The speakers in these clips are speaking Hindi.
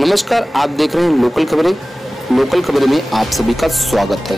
नमस्कार, आप देख रहे हैं लोकल खबरें। लोकल खबरें में आप सभी का स्वागत है।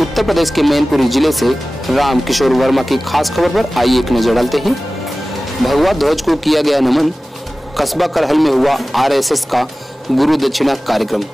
उत्तर प्रदेश के मैनपुरी ज़िले से राम किशोर वर्मा की खास खबर पर आइए एक नज़र डालते हैं। भगवा ध्वज को किया गया नमन, कस्बा करहल में हुआ आरएसएस का गुरु दक्षिणा कार्यक्रम।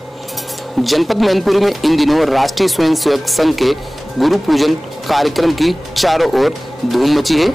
जनपद मैनपुरी में इन दिनों राष्ट्रीय स्वयंसेवक संघ के गुरु पूजन कार्यक्रम की चारों ओर धूम मची है।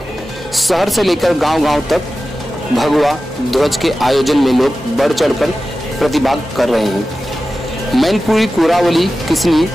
शहर से लेकर गांव-गांव तक भगवा ध्वज के आयोजन में लोग बढ़ चढ़कर प्रतिभाग कर रहे हैं। मैनपुरी, कुरावली, किसनी,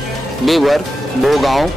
बेवर भोगांव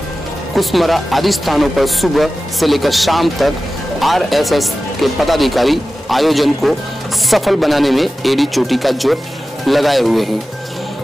कुसमरा आदि स्थानों पर सुबह से लेकर शाम तक आरएसएस के पदाधिकारी आयोजन को सफल बनाने में एडी चोटी का ज़ोर लगाए हुए हैं।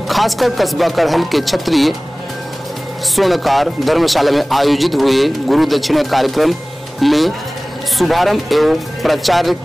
खासकर कस्बा करहल के क्षत्रिय स्वर्णकार धर्मशाला में आयोजित हुए गुरु दक्षिणा कार्यक्रम में शुभारंभ एवं प्राचार्य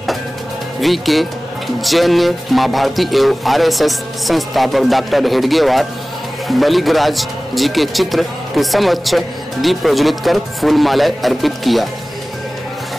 वी के जैन माँ भारती एवं आरएसएस संस्थापक डॉक्टर हेडगेवार बलिगराज जी के चित्र के समक्ष दीप प्रज्वलित कर फूल मालाएँ अर्पित किया।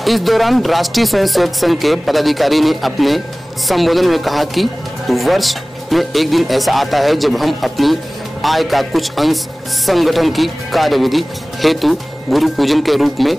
इस दौरान राष्ट्रीय स्वयंसेवक संघ के पदाधिकारी ने अपने संबोधन में कहा कि वर्ष में एक दिन ऐसा आता है जब हम अपनी आय का कुछ अंश संगठन की कार्यविधि हेतु गुरु पूजन के रूप में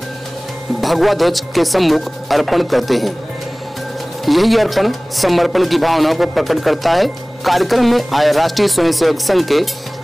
भगवा ध्वज के सम्मुख अर्पण करते हैं। यही अर्पण, समर्पण की भावना को प्रकट करता है। कार्यक्रम में आए राष्ट्रीय स्वयंसेवक संघ के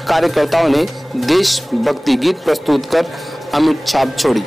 कार्यकर्ताओं ने देशभक्ति गीत प्रस्तुत कर अमित छाप छोड़ी।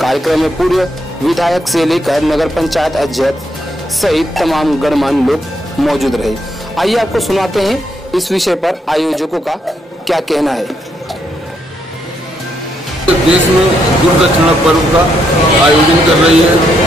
कार्यक्रम में पूर्व विधायक से लेकर नगर पंचायत अध्यक्ष सहित तमाम गणमान्य लोग मौजूद रहे। आइए आपको सुनाते हैं इस विषय पर आयोजकों का क्या कहना है। देश में दुर्दक्षिणा पर्व का आयोजन कर रही है।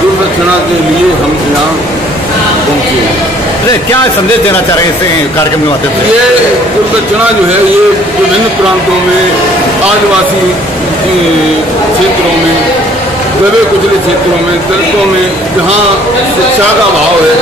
दुर्दक्षिणा के लिए हम यहाँ पहुँचे। अरे क्या संदेश देना चाह रहे हैं इस कार्यक्रम के माध्यम से? ये दुर्दक्षिणा जो है ये विभिन्न प्रांतों में आदिवासी क्षेत्रों में दबे कुचले क्षेत्रों में दलितों में जहाँ शिक्षा का अभाव है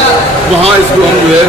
वहाँ इसको हम जो है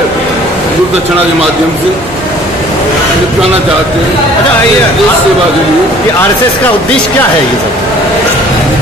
दुर्दक्षिणा के माध्यम से निपटाना चाहते हैं। अच्छा ये देश सेवा के लिए। ये आरएसएस का उद्देश्य क्या है ये सब?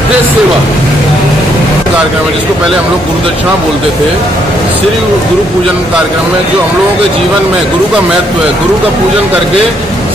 देश सेवा। कार्यक्रम है जिसको पहले हम लोग गुरु दक्षिणा बोलते थे। श्री गुरु पूजन कार्यक्रम में जो हम लोगों के जीवन में गुरु का महत्व है गुरु का पूजन करके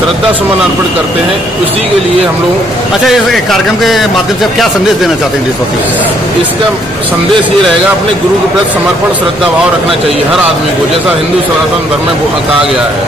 श्रद्धा सुमन अर्पण करते हैं उसी के लिए हम लोग अच्छा इस कार्यक्रम के माध्यम से आप क्या संदेश देना चाहते हैं देशवासियों इसका संदेश ये रहेगा अपने गुरु के प्रति समर्पण श्रद्धा भाव रखना चाहिए हर आदमी को जैसा हिंदू सनातन धर्म में वो कहा गया है।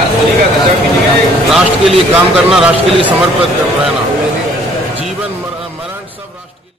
राष्ट्र के लिए काम करना राष्ट्र के लिए समर्पित